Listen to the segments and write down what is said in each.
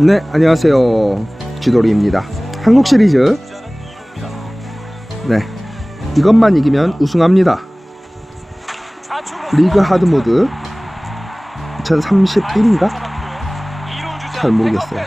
네, 안녕하세요. 쥐돌이입니다. 한국 시리즈. 네. 이것만 이기면 우승합니다. 리그 하드 모드 2031인가? 잘 모르겠어요.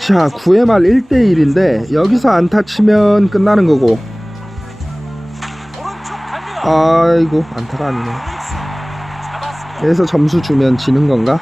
자, 9회 말 1대1인데 여기서 안타 치면 끝나는 거고. 아이고, 안타가 아니네. 여기서 점수 주면 지는 건가?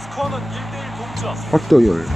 스코어는 1대1 동점. 확도율.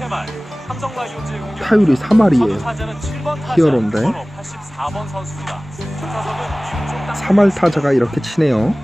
10회 말 삼성 라이온즈의 공격. 타율이 3할이에요. 타자는 7번 타자. 히어로인데. 번호 84번 선수입니다. 타석은 이윤종 땅 3할 타자가 이렇게 치네요.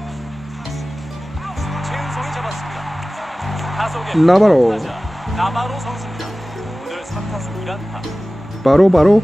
나바로. 타자 나바로 선수입니다. 오늘 3타수 1안타. 바로 바로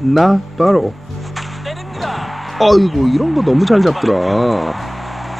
나 바로. 아이고 이런 거 너무 잘 잡더라.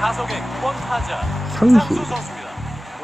타석에 9번 타자 상수. 선수입니다.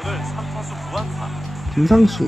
오늘 3타수 9안타. 김상수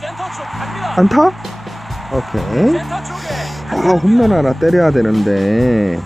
센터 쪽 갑니다. 안타? 오케이. 센터 쪽에 아 홈런 하나 때려야 되는데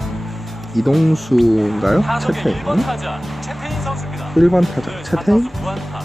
이동수인가요? 채태인. 1번 타자 채태인 선수입니다. 1번 타자 오늘 채태인. 4타수 9안타.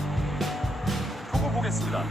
투구 보겠습니다.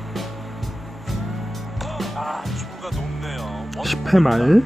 아, 투구가 높네요. 10회 말.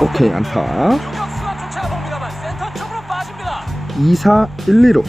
오케이 안타. 유격수가 쫓아봅니다만 센터 쪽으로 빠집니다. 2사 1, 2로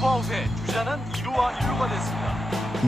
투아웃에 주자는 2루와 1루가 됐습니다.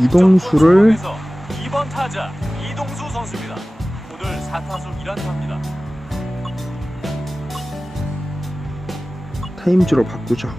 이동수를 2번 타자 이동수 선수입니다. 오늘 4타수 1안타입니다. 테임즈로 바꾸죠.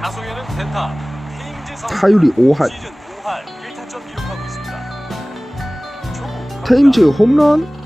다소에는 대타 테임즈 선수 타율이 5할. 시즌 5할 1타점 기록하고 있습니다. 초구 테임즈 홈런.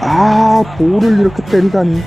아 볼을 이렇게 때리다니.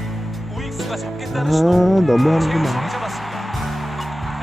아. 너무하는구만.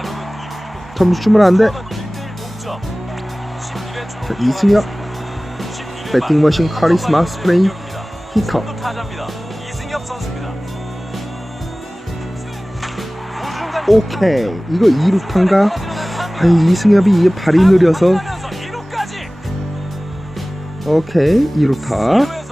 2루로 점수 주면 안 돼. 1대1 동점. 11회 초 자, 이승엽. 12회 배팅 머신 말 카리스마 스프레이. 히터. 오케이 이거 2루탄가? 아니 이승엽이 이게 발이 느려서 하면서 2루까지. 오케이 2루타 2루에서 세이브.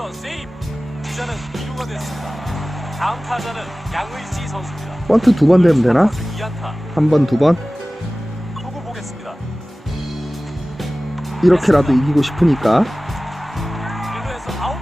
주자는 2루가 됐습니다. 다음 타자는 양의지 선수입니다. 번트 두 번 되면 되나? 2안타. 한 번 두 번? 투구 보겠습니다. 이렇게라도 이기고 싶으니까 1루에서 아웃.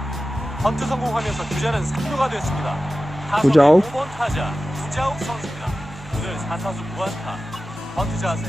번트 성공하면서 주자는 3루가 됐습니다. 구자욱. 5번 타자 구자욱 선수입니다. 오늘 4타수 9안타. 번트 자세.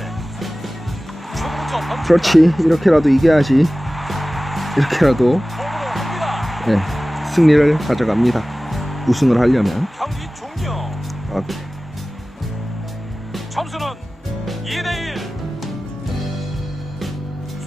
초구점 번트 그렇지 이렇게라도 이겨야지 이렇게라도. 네, 승리를 가져갑니다 우승을 하려면 경기 종료. 오케이. 점수는 2대 1.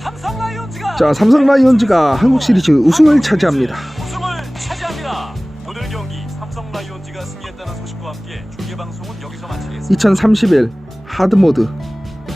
삼성 라이온즈가 자 삼성 라이온즈가 한국 시리즈 우승을 차지합니다 우승을 차지합니다. 오늘 경기 삼성 라이온즈가 승리했다는 소식과 함께 중계 방송은 여기서 마치겠습니다. 2031 하드모드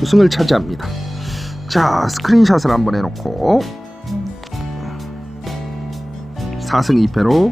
우승을 차지합니다 자 스크린샷을 한번 해놓고 4승 2패로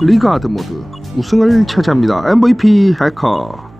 리그 하드 모드 우승을 차지합니다. MVP 해커.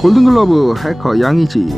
골든글러브 해커 양이지.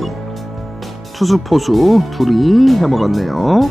투수 포수 둘이 해먹었네요.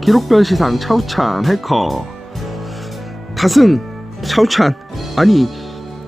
기록별 시상 차우찬 해커. 다승 차우찬. 아니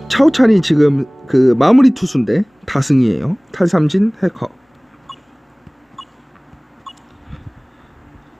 차우찬이 지금 그 마무리 투수인데 다승이에요. 탈삼진 해커.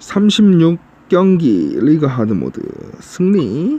36 경기 리그 하드 모드 승리.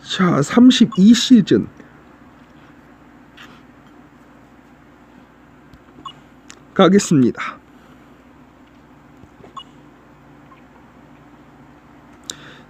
자, 32시즌 가겠습니다.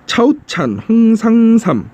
차우찬, 홍상삼,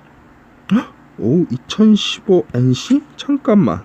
오, 2015 NC? 잠깐만.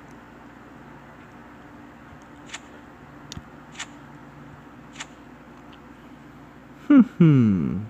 흠흠.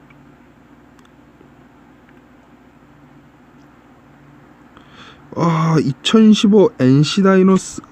아, 2015 NC 다이노스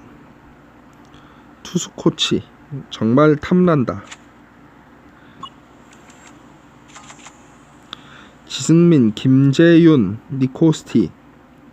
투수 코치 정말 탐난다. 지승민, 김재윤, 니코스티,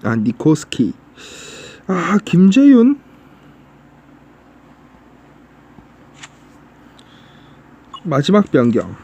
아 니코스키, 아 김재윤, 마지막 변경.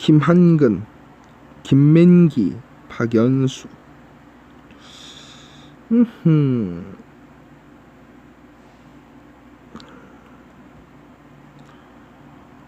김한근, 김민기, 박연수. 음.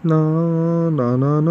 나나나나나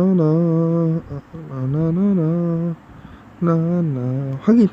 나나나나 나나 확인.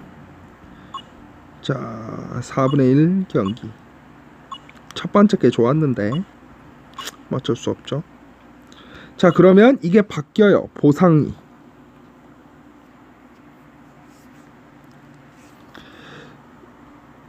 자, 4분의 1 경기. 첫 번째 게 좋았는데 뭐 어쩔 수 없죠. 자, 그러면 이게 바뀌어요. 보상이.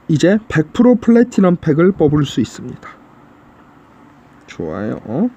이제 100% 플래티넘 팩을 뽑을 수 있습니다. 좋아요.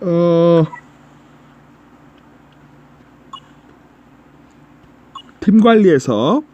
어, 팀 관리에서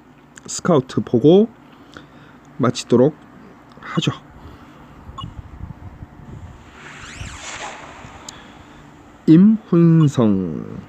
스카우트 보고 마치도록 하죠. 임훈성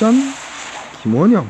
짠 김원영.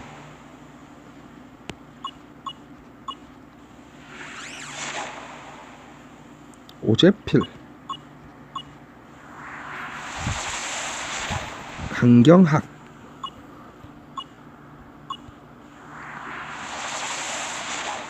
오재필. 강경학.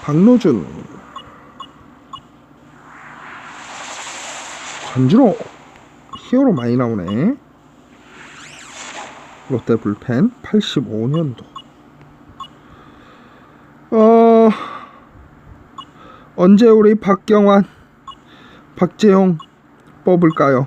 박노준. 전준호 히어로 많이 나오네 롯데 불펜 85년도 어 언제 우리 박경환 박재용 뽑을까요?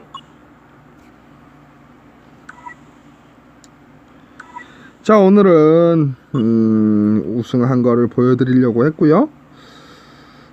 자 오늘은 음, 우승한 거를 보여드리려고 했고요.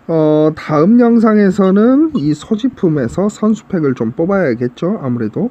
어, 다음 영상에서는 이 소지품에서 선수팩을 좀 뽑아야겠죠. 아무래도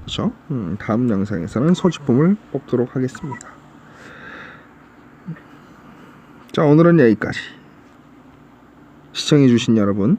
그렇죠. 음, 다음 영상에서는 소지품을 뽑도록 하겠습니다. 자 오늘은 여기까지 시청해주신 여러분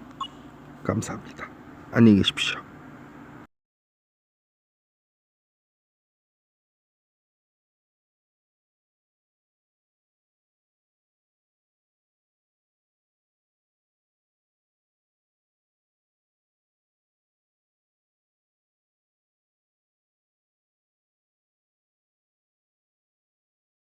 감사합니다. 안녕히 계십시오.